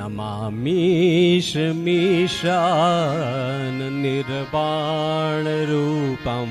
नमामिशमिशानिर्वाणरूपं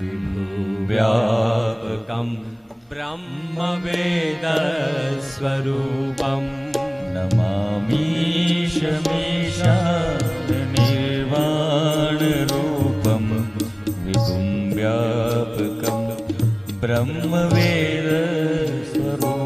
विभुव्यापकं ब्रह्मवेदस्वरूपं नमामिशमिष निर्वाणरूपं विभुं व्यापकं ब्रह्मवेदस्वरूपम्।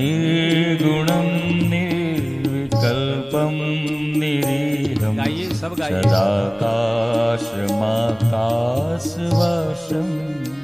નિર્ગુણમ નિર્વિકલ્પમ નિરીહમ સદાકાશમાકાશવાસમ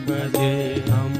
ભજેહમ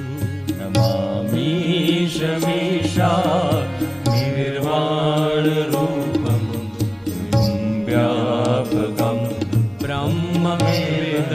નમામીશમીશા નિર્વાણરૂપમ વ્યાપકમ બ્રહ્મવેદ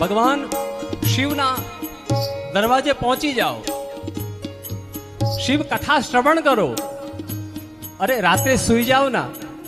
ભગવાન શિવના દરવાજે પહોંચી જાઓ. શિવ કથા શ્રવણ કરો. અરે, રાત્રે સુઈ જાઓ ના,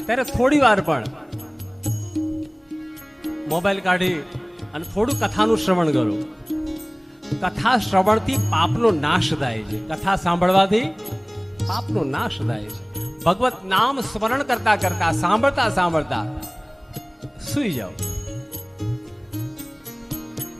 ત્યારે થોડી વાર પણ. મોબાઈલ કાઢી અને થોડું કથાનું શ્રવણ કરો. કથા શ્રવણથી પાપનો નાશ થાય છે. કથા સાંભળવાથી પાપનો નાશ થાય છે. ભગવત નામ સ્મરણ કરતા કરતા, સાંભળતા સાંભળતા સુઈ જાઓ.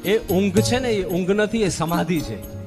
એ ઊંઘ છે ને, એ ઊંઘ નથી, એ સમાધિ છે.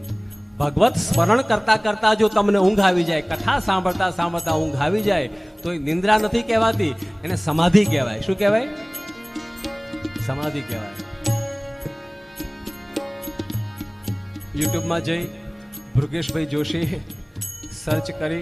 ભગવત સ્મરણ કરતા કરતા જો તમને ઊંઘ આવી જાય, કથા સાંભળતા સાંભળતા ઊંઘ આવી જાય, તો એ નિંદ્રા નથી કહેવાતી, એને સમાધિ કહેવાય. શું કહેવાય? સમાધિ કહેવાય. યુટ્યુબમાં જઈ ભૃગેશભાઈ જોશી સર્ચ કરી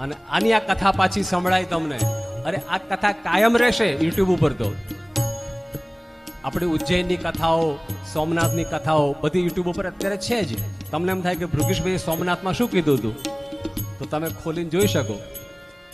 અને આની આ કથા પાછી સંભળાય તમને. અરે, આ કથા કાયમ રહેશે યુટ્યુબ ઉપર તો. આપણી ઉજ્જૈનની કથાઓ, સોમનાથની કથાઓ બધી યુટ્યુબ ઉપર અત્યારે છે જ. તમને એમ થાય કે ભૃગીશભાઈએ સોમનાથમાં શું કીધું હતું? તો તમે ખોલીને જોઈ શકો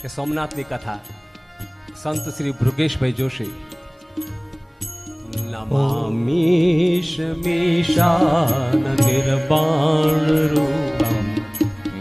કે સોમનાથની કથા સંત શ્રી ભૃગેશભાઈ જોશી. નમામીશ મીશાન નિર્વાણ રૂપમ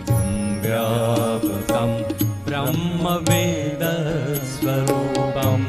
ગુંગ્યાપતમ બ્રહ્મ વેદ સ્વરૂપમ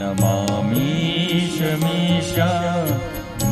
નમામીશ મી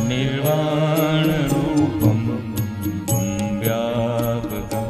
निर्वाणरूपं व्यापकं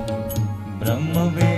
ब्रह्मवेदस्वरूपं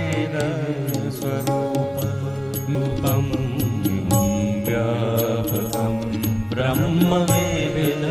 व्यापकं व्याप ब्रह्मवेद